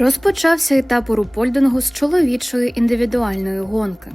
Розпочався етап Рупольдингу з чоловічої індивідуальної гонки.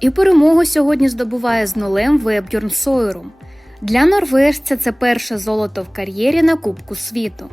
І перемогу сьогодні здобуває з нулем Веб'юрн Сойрум. Для норвежця це перше золото в кар'єрі на Кубку світу.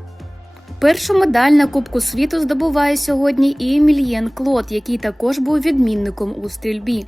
Першу медаль на Кубку світу здобуває сьогодні і Емільєн Клод, який також був відмінником у стрільбі.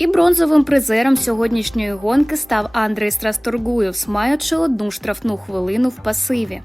І бронзовим призером сьогоднішньої гонки став Андрей Страсторгуєвс, маючи одну штрафну хвилину в пасиві.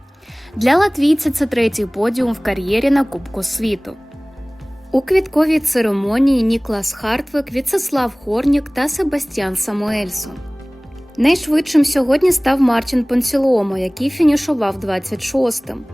Для латвійця це третій подіум в кар'єрі на Кубку світу. У квітковій церемонії Ніклас Хартвек, Віцеслав Хорнік та Себастьян Самуельсон. Найшвидшим сьогодні став Мартін Понсіломо, який фінішував 26-м.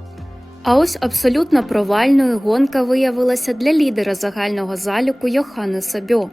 А ось абсолютно провальною гонка виявилася для лідера загального заліку Йоханнеса Бьо,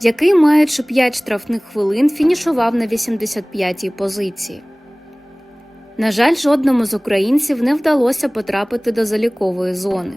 який, маючи 5 штрафних хвилин, фінішував на 85-й позиції. На жаль, жодному з українців не вдалося потрапити до залікової зони.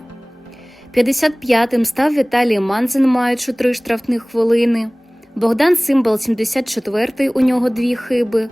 55-м став Віталій Манзен, маючи 3 штрафних хвилини. Богдан Симбал 74-й, у нього дві хиби.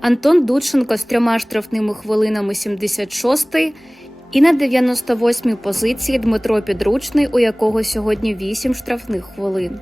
Антон Дудченко з трьома штрафними хвилинами 76-й. І на 98-й позиції Дмитро Підручний, у якого сьогодні 8 штрафних хвилин.